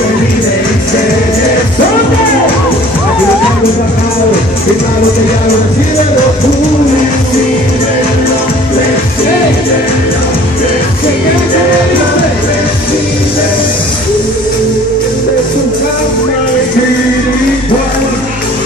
Feliz sacado Es a lo que ya lo decídelo tú Decídelo, decídelo, decídelo Decídelo De su calma espiritual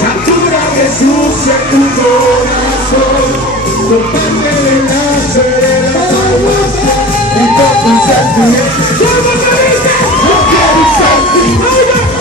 Captura Jesús tu corazón Comparte el enlace de Y con tu sentimiento ¿Cómo? No quiero un selfie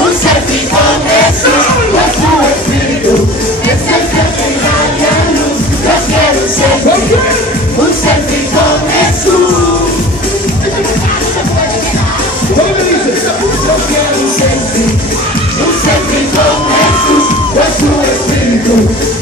Un selfie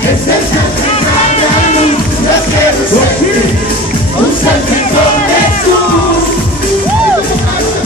que se sacrifican la luz, yo quiero ser un salpicón de cruz.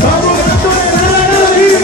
Vamos a la nariz,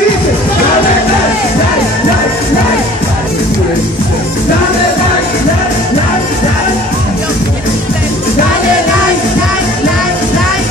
dale like, like, like, like, dale like, like, like, like, dale like, like, like, like,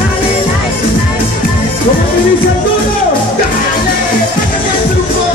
dale like, like, como dice todo, dale, dale, dale,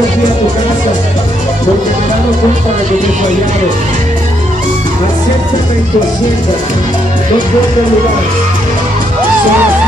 puedes a tu casa porque te dado cuenta de que te he fallado. Acéptate en tu hacienda, no.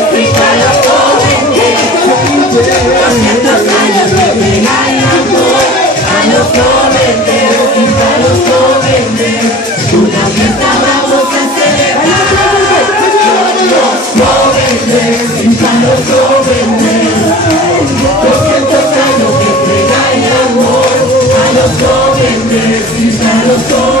Let's go.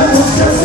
I will